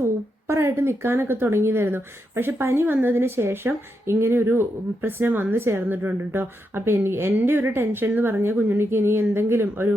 സൂപ്പറായിട്ട് നിൽക്കാനൊക്കെ തുടങ്ങിയതായിരുന്നു. പക്ഷെ പനി വന്നതിന് ശേഷം ഇങ്ങനെ ഒരു പ്രശ്നം വന്നു ചേർന്നിട്ടുണ്ട് കേട്ടോ അപ്പോൾ എനിക്ക് എന്റെ ഒരു ടെൻഷൻ എന്ന് പറഞ്ഞാൽ കുഞ്ഞുണ്ണിക്ക് ഇനി എന്തെങ്കിലും ഒരു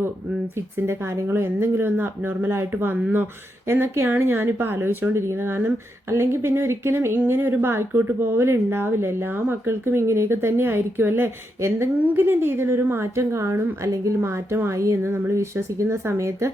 ഫിറ്റ്സിന്റെ കാര്യങ്ങളോ എന്തെങ്കിലും ഒന്ന് അബ്നോർമലായിട്ട് വന്നോ എന്നൊക്കെയാണ് ഞാനിപ്പോൾ ആലോചിച്ചുകൊണ്ടിരിക്കുന്നത്. കാരണം അല്ലെങ്കിൽ പിന്നെ ഒരിക്കലും ഇങ്ങനെ ഒരു ബാക്കോട്ട് പോകലുണ്ടാവില്ല എല്ലാ മക്കൾക്കും ഇങ്ങനെയൊക്കെ തന്നെ ആയിരിക്കും അല്ലേ? എന്തെങ്കിലും രീതിയിലൊരു മാറ്റം കാണും അല്ലെങ്കിൽ മാറ്റമായി എന്ന് നമ്മൾ വിശ്വസിക്കുന്ന സമയത്ത്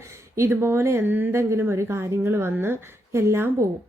ഇതുപോലെ എന്തെങ്കിലും ഒരു കാര്യങ്ങൾ വന്ന് എല്ലാം പോകും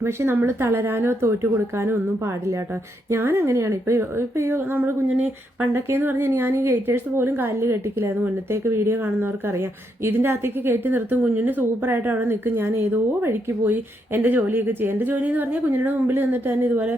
പക്ഷെ നമ്മൾ തളരാനോ തോറ്റു കൊടുക്കാനോ ഒന്നും പാടില്ല കേട്ടോ. ഞാൻ അങ്ങനെയാണ് ഇപ്പോൾ ഇപ്പോൾ ഈ നമ്മൾ കുഞ്ഞിനെ പണ്ടൊക്കെ എന്ന് പറഞ്ഞാൽ ഞാൻ ഈ ഗേറ്റേഴ്സ് പോലും കാലിൽ കെട്ടിക്കില്ലായിരുന്നു. മുന്നത്തേക്ക് വീഡിയോ കാണുന്നവർക്കറിയാം. ഇതിന്റെ അകത്തേക്ക് കയറ്റി നിർത്തും. കുഞ്ഞിന്റെ സൂപ്പറായിട്ട് അവിടെ നിൽക്കും. ഞാൻ ഏതോ വഴിക്ക് പോയി എന്റെ ജോലിയൊക്കെ ചെയ്യും. എന്റെ ജോലി എന്ന് പറഞ്ഞാൽ കുഞ്ഞിന്റെ മുമ്പിൽ നിന്നിട്ട് തന്നെ ഇതുപോലെ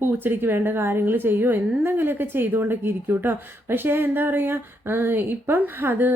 പൂച്ചെടിക്ക് വേണ്ട കാര്യങ്ങൾ ചെയ്യുമോ എന്തെങ്കിലുമൊക്കെ ചെയ്തുകൊണ്ടൊക്കെ ഇരിക്കും കേട്ടോ. പക്ഷേ എന്താ പറയുക ഇപ്പം അത്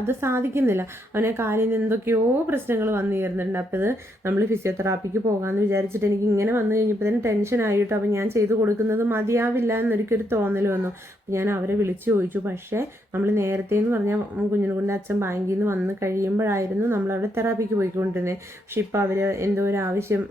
അത് സാധിക്കുന്നില്ല. അവനെ കാലിന് എന്തൊക്കെയോ പ്രശ്നങ്ങൾ വന്നു ചേർന്നിട്ടുണ്ട്. അപ്പോൾ ഇത് നമ്മൾ ഫിസിയോതെറാപ്പിക്ക് പോകാമെന്ന് വിചാരിച്ചിട്ട് എനിക്ക് ഇങ്ങനെ വന്നു കഴിഞ്ഞപ്പോൾ തന്നെ ടെൻഷൻ ആയിട്ടോ അപ്പം ഞാൻ ചെയ്തു കൊടുക്കുന്നത് മതിയാവില്ല എന്നൊരിക്കൊരു തോന്നൽ വന്നു. ഞാൻ അവരെ വിളിച്ചു ചോദിച്ചു. പക്ഷേ നമ്മൾ നേരത്തെ എന്ന് പറഞ്ഞാൽ കുഞ്ഞിനെ കൊണ്ട് അച്ഛൻ ബാങ്കിൽ നിന്ന് വന്ന് കഴിയുമ്പോഴായിരുന്നു നമ്മൾ അവിടെ തെറാപ്പിക്ക് പോയിക്കൊണ്ടിരുന്നത് പക്ഷെ ഇപ്പോൾ അവർ എന്തോ ഒരു ആവശ്യം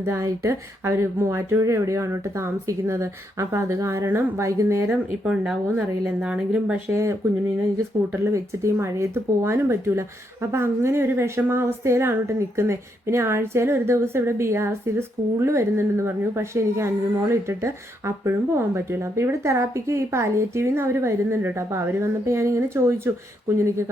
ഇതായിട്ട് അവർ മൂവാറ്റുപുഴ എവിടെയോ ആണ് താമസിക്കുന്നത്. അപ്പോൾ അത് കാരണം വൈകുന്നേരം ഇപ്പോൾ ഉണ്ടാവുമോ അറിയില്ല. എന്താണെങ്കിലും പക്ഷേ കുഞ്ഞിനെ എനിക്ക് സ്കൂട്ടറിൽ വെച്ചിട്ട് ഈ മഴയത്ത് പോകാനും പറ്റൂല. അപ്പോൾ അങ്ങനെ ഒരു വിഷമാവസ്ഥയിലാണ് കേട്ടോ നിൽക്കുന്നത് പിന്നെ ആഴ്ചയിൽ ഒരു ദിവസം ഇവിടെ ബി ആർ സിയിൽ സ്കൂളിൽ വരുന്നുണ്ടെന്ന് പറഞ്ഞു. പക്ഷേ എനിക്ക് അൻവിമോൾ ഇട്ടിട്ട് അപ്പോഴും പോകാൻ പറ്റൂല. അപ്പോൾ ഇവിടെ തെറാപ്പിക്ക് ഈ പാലിയേറ്റീവിൽ നിന്ന് അവർ വരുന്നുണ്ട് കേട്ടോ. അപ്പോൾ അവർ വന്നപ്പോൾ ഞാനിങ്ങനെ ചോദിച്ചു കുഞ്ഞിനിക്ക്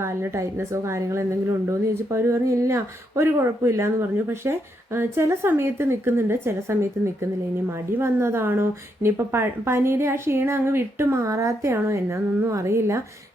കാലിന് ടൈറ്റ്നസ്സോ കാര്യങ്ങളോ എന്തെങ്കിലും ഉണ്ടോ? എന്ന് ചോദിച്ചപ്പോൾ അവർ പറഞ്ഞു ഇല്ല ഒരു കുഴപ്പമില്ല എന്ന് പറഞ്ഞു. പക്ഷേ ചില സമയത്ത് നിൽക്കുന്നുണ്ട് ചില സമയത്ത് നിൽക്കുന്നില്ല ഇനി മടി വന്നതാണോ? ഇനിയിപ്പോൾ പനിയുടെ ആ ക്ഷീണം അങ്ങ് വിട്ടു മാറാത്തയാണോ? എന്നാന്നൊന്നും അറിയില്ല.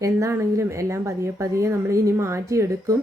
എന്താണെങ്കിലും എല്ലാം പതിയെ പതിയെ നമ്മൾ ഇനി മാറ്റിയെടുക്കും.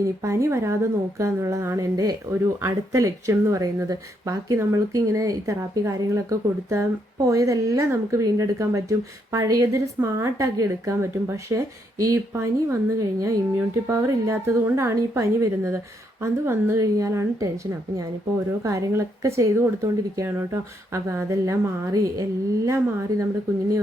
ഇനി പനി വരാതെ നോക്കുക എന്നുള്ളതാണ് എന്റെ ഒരു അടുത്ത ലക്ഷ്യം എന്ന് പറയുന്നത്. ബാക്കി നമ്മൾക്ക് ഇങ്ങനെ ഈ തെറാപ്പി കാര്യങ്ങളൊക്കെ കൊടുത്താൽ പോയതെല്ലാം നമുക്ക് വീണ്ടെടുക്കാൻ പറ്റും. പഴയതിന് സ്മാർട്ടാക്കി എടുക്കാൻ പറ്റും. പക്ഷേ ഈ പനി വന്നു കഴിഞ്ഞാൽ ഇമ്മ്യൂണിറ്റി പവർ ഇല്ലാത്തത് കൊണ്ടാണ് ഈ പനി വരുന്നത്. അത് വന്നു കഴിഞ്ഞാലാണ് ടെൻഷൻ അപ്പം ഞാനിപ്പോൾ ഓരോ കാര്യങ്ങളൊക്കെ ചെയ്തു കൊടുത്തുകൊണ്ടിരിക്കുകയാണ് കേട്ടോ. അപ്പോൾ അതെല്ലാം മാറി എല്ലാം മാറി നമ്മുടെ കുഞ്ഞിനെ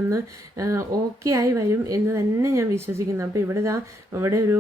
ഒന്ന് ഓക്കെ ആയി വരും എന്ന് തന്നെ ഞാൻ വിശ്വസിക്കുന്നു. അപ്പോൾ ഇവിടെ ഇതാ ഇവിടെ ഒരു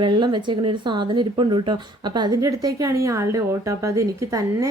വെള്ളം വെച്ചേക്കുന്ന ഒരു സാധനം ഇരിപ്പുണ്ട് കേട്ടോ. അപ്പോൾ അതിന്റെ അടുത്തേക്കാണ് ഈ ആളുടെ ഓട്ടം. അപ്പോൾ അതെനിക്ക് തന്നെ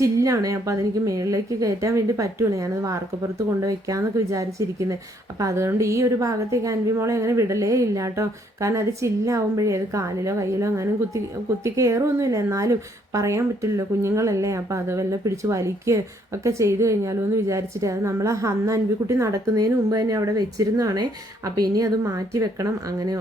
ചില്ലാണ് അപ്പോൾ അതെനിക്ക് മേളിലേക്ക് കയറ്റാൻ വേണ്ടി പറ്റൂല. ഞാനത് വാർക്കപ്പുറത്ത് കൊണ്ടുവയ്ക്കാമെന്നൊക്കെ വിചാരിച്ചിരിക്കുന്നത് അപ്പോൾ അതുകൊണ്ട് ഈ ഒരു ഭാഗത്തേക്ക് അൻവിമോളെ അങ്ങനെ വിടലേ ഇല്ല കേട്ടോ. കാരണം അത് ചില്ലാവുമ്പോഴേ അത് കാലിലോ കയ്യിലോ അങ്ങനെ കുത്തി കുത്തി കുത്തി കയറൊന്നുമില്ല എന്നാലും പറയാൻ പറ്റില്ല കുഞ്ഞുങ്ങളല്ലേ അപ്പോൾ അത് വല്ല പിടിച്ച് വലിക്കുക ഒക്കെ ചെയ്തു കഴിഞ്ഞാലോ എന്ന് വിചാരിച്ചിട്ട്. അത് നമ്മൾ അന്ന് അൻപിക്കുട്ടി നടക്കുന്നതിന് മുമ്പ് തന്നെ അവിടെ വെച്ചിരുന്നതാണേ. അപ്പോൾ ഇനി അത് മാറ്റി വെക്കണം. അങ്ങനെ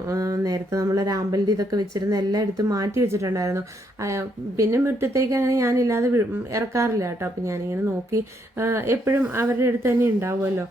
നേരത്തെ നമ്മൾ രാമ്പലിന്റെ ഇതൊക്കെ വെച്ചിരുന്ന എല്ലാം എടുത്ത് മാറ്റി വെച്ചിട്ടുണ്ടായിരുന്നു. പിന്നെ മുറ്റത്തേക്ക് അങ്ങനെ ഞാനില്ലാതെ ഇറക്കാറില്ല കേട്ടോ. അപ്പോൾ ഞാനിങ്ങനെ നോക്കി എപ്പോഴും അവരുടെ അടുത്ത് തന്നെ ഉണ്ടാവുമല്ലോ.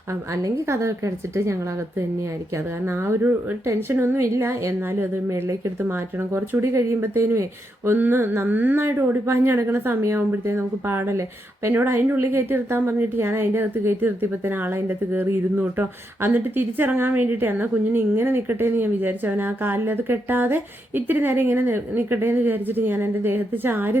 അല്ലെങ്കിൽ കഥകളൊക്കെ അടിച്ചിട്ട് ഞങ്ങളകത്ത് തന്നെയായിരിക്കും. അത് കാരണം ആ ഒരു ടെൻഷനൊന്നും ഇല്ല എന്നാലും അത് മേളിലേക്ക് എടുത്ത് മാറ്റണം. കുറച്ചുകൂടി കഴിയുമ്പോഴത്തേനുമേ ഒന്ന് നന്നായിട്ട് ഓടിപ്പാഞ്ഞ് നടക്കുന്ന സമയമാകുമ്പോഴത്തേനും നമുക്ക് പാടല്ലേ? അപ്പം എന്നോട് അതിന്റെ ഉള്ളിൽ കയറ്റി നിർത്താൻ പറഞ്ഞിട്ട് ഞാൻ അതിന്റെ അകത്ത് കയറ്റി നിർത്തിയപ്പോഴത്തേനും ആൾ അതിന്റെ അകത്ത് കയറി ഇരുന്നു കേട്ടോ. എന്നിട്ട് തിരിച്ചിറങ്ങാൻ വേണ്ടിയിട്ട് എന്നാൽ കുഞ്ഞിന് ഇങ്ങനെ നിൽക്കട്ടെ എന്ന് ഞാൻ വിചാരിച്ചു. അവൻ ആ കാലിൽ അത് കെട്ടാതെ ഇത്തിരി നേരം ഇങ്ങനെ നിൽക്കട്ടെ എന്ന് വിചാരിച്ചിട്ട് ഞാൻ എന്റെ ദേഹത്ത് ചാരി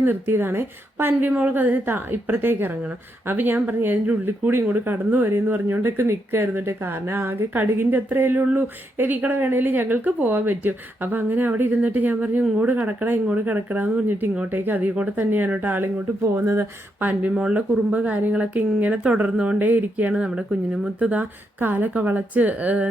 നിർത്തിയതാണ്. അപ്പം അൻവി മോൾക്ക് അതിന് ഇപ്പുറത്തേക്ക് ഇറങ്ങണം. അപ്പം ഞാൻ പറഞ്ഞു അതിന്റെ ഉള്ളിൽ കൂടി ഇങ്ങോട്ട് കടന്നു വരുമെന്ന് പറഞ്ഞുകൊണ്ടൊക്കെ നിൽക്കായിരുന്നു കേട്ടോ. കാരണം ആകെ കടുകിന്റെ അത്രയല്ലേ ഉള്ളൂ. എനിക്കടെ വേണേലും ഞങ്ങൾക്ക് പോകാൻ പറ്റും. അപ്പം അങ്ങനെ അവിടെ ഇരുന്നിട്ട് ഞാൻ പറഞ്ഞു ഇങ്ങോട്ട് കിടക്കട ഇങ്ങോട്ട് കിടക്കട എന്ന് പറഞ്ഞിട്ട് ഇങ്ങോട്ടേക്ക് അതിൽ കൂടെ തന്നെയാണ് കേട്ടോ ആളിങ്ങോട്ട് പോകുന്നത്. പൻപിമോളുടെ കുറുമ്പ് കാര്യങ്ങളൊക്കെ ഇങ്ങനെ തുടർന്നുകൊണ്ടേ ഇരിക്കുകയാണ്. നമ്മുടെ കുഞ്ഞിനുമുത്തതാ കാലൊക്കെ വളച്ച്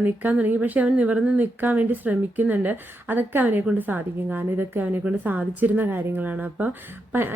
നിൽക്കാൻ തുടങ്ങി. പക്ഷെ അവൻ നിവർന്ന് നിൽക്കാൻ വേണ്ടി ശ്രമിക്കുന്നുണ്ട്. അതൊക്കെ അവനെ കൊണ്ട് സാധിക്കും. കാരണം ഇതൊക്കെ അവനെ കൊണ്ട് സാധിച്ചിരുന്ന കാര്യങ്ങളാണ്. അപ്പോൾ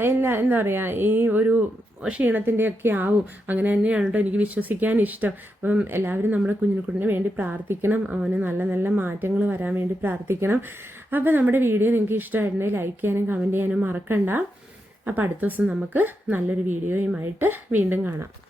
എല്ലാ എന്താ പറയുക ഈ ഒരു ക്ഷീണത്തിന്റെ ഒക്കെ ആവും. അങ്ങനെ തന്നെയാണ് കേട്ടോ എനിക്ക് വിശ്വസിക്കാൻ ഇഷ്ടം. അപ്പം എല്ലാവരും നമ്മുടെ കുഞ്ഞിനെക്കുട്ടിന് വേണ്ടി പ്രാർത്ഥിക്കണം. അവന് നല്ല നല്ല മാറ്റങ്ങൾ വരാൻ വേണ്ടി പ്രാർത്ഥിക്കണം. അപ്പോൾ നമ്മുടെ വീഡിയോ നിങ്ങൾക്ക് ഇഷ്ടമായിട്ടുണ്ടെങ്കിൽ ലൈക്ക് ചെയ്യാനും കമന്റ് ചെയ്യാനും മറക്കണ്ട. അപ്പോൾ അടുത്ത ദിവസം നമുക്ക് നല്ലൊരു വീഡിയോയുമായിട്ട് വീണ്ടും കാണാം.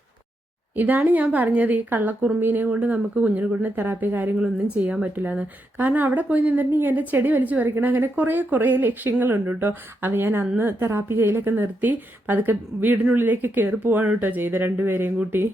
ഇതാണ് ഞാൻ പറഞ്ഞത് ഈ കള്ളക്കുറുമ്പീനെ കൊണ്ട് നമുക്ക് കുഞ്ഞിനെക്കുട്ടിനെ തെറാപ്പി കാര്യങ്ങളൊന്നും ചെയ്യാൻ പറ്റില്ല എന്ന്. കാരണം അവിടെ പോയി നിന്നിട്ടുണ്ടെങ്കിൽ എന്റെ ചെടി വലിച്ചു വരയ്ക്കണം അങ്ങനെ കുറേ കുറേ ലക്ഷ്യങ്ങളുണ്ട് കേട്ടോ. അത് ഞാൻ അന്ന് തെറാപ്പി ചെയ്യലൊക്കെ നിർത്തി പതുക്കെ വീടിനുള്ളിലേക്ക് കയറി പോവാണ് കേട്ടോ ചെയ്ത് രണ്ടുപേരെയും കൂട്ടി.